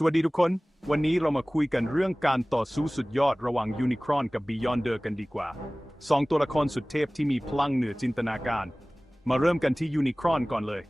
สวัสดีทุกคน วันนี้เรามาคุยกันเรื่องการต่อสู้สุดยอดระหว่างยูนิครอนกับ Beyonder กันดีกว่าสองตัวละครสุดเทพที่มีพลังเหนือจินตนาการ มาเริ่มกันที่ยูนิครอนก่อนเลย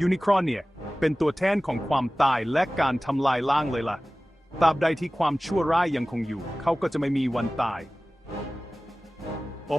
ยูนิครอนเนี่ย เป็นตัวแทนของความตายและการทำลายล้างเลยล่ะตราบใดที่ความชั่วร้ายยังคงอยู่ เขาก็จะไม่มีวันตาย โอ้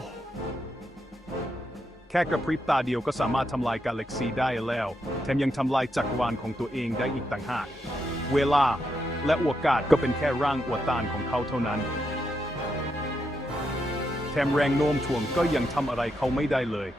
แค่กระพริบตาเดียวก็สามารถทำลายกาแล็กซีได้แล้ว แถมยังทำลายจักรวาลของตัวเองได้อีกต่างหาก เวลาและโอกาสก็เป็นแค่ร่างอวตารของเขาเท่านั้น แถมแรงโน้มถ่วงก็ยังทำอะไรเขาไม่ได้เลย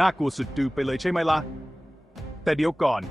น่ากลัวสุดดูไปเลยใช่ไหมล่ะ แต่เดี๋ยวก่อน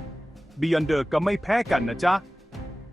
Beyonder ก็ไม่แพ้กันนะจ๊ะ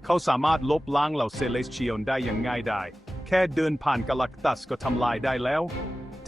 เขาสามารถลบล้างเหล่าเซเลสเชียลได้อย่างง่ายได้แค่เดินผ่านกาแล็กตัสก็ทำลายได้แล้ว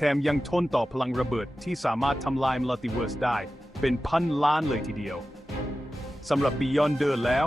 ถมยังทนต่อพลังระเบิดที่สามารถทำลายมัลติเวิร์สได้ เป็นพันล้านเลยทีเดียวสำหรับ Beyonder แล้ว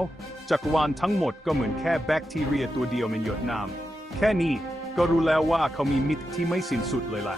จักรวาลทั้งหมดก็เหมือนแค่แบคทีเรียตัวเดียวในหยดน้ำแค่นี้ก็รู้แล้วว่าเขามีมิตรที่ไม่สิ้นสุดเลยล่ะ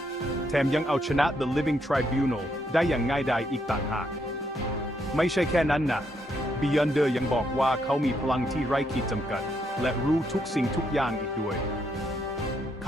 แถมยังเอาชนะ The Living Tribunal ได้อย่างง่ายดายอีกต่างหาก ไม่ใช่แค่นั้นนะ Beyonder ยังบอกว่าเขามีพลังที่ไร้ขีดจำกัด และรู้ทุกสิ่งทุกอย่างอีกด้วย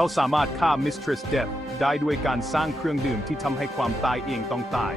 เขาสามารถฆ่า Mistress Death ได้ด้วยการสร้างเครื่องดื่มที่ทำให้ความตายเองต้องตาย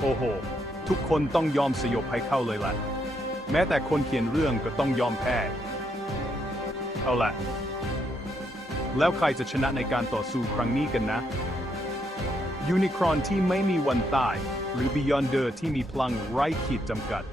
โอ้โห ทุกคนต้องยอมสยบให้เข้าเลยล่ะ แม้แต่คนเขียนเรื่องก็ต้องยอมแพ้ เอาล่ะแล้วใครจะชนะในการต่อสู้ครั้งนี้กันนะยูนิครอนที่ไม่มีวันตาย หรือ Beyonder ที่มีพลังไร้ขีดจำกัด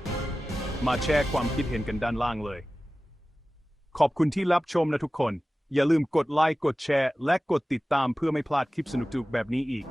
มาแชร์ความคิดเห็นกันด้านล่างเลย ขอบคุณที่รับชมนะทุกคน อย่าลืมกดไลค์กดแชร์ และกดติดตามเพื่อไม่พลาดคลิปสนุกๆแบบนี้อีก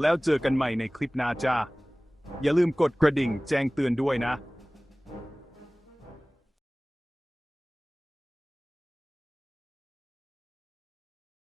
แล้วเจอกันใหม่ในคลิปหน้าจ้า อย่าลืมกดกระดิ่งแจ้งเตือนด้วยนะ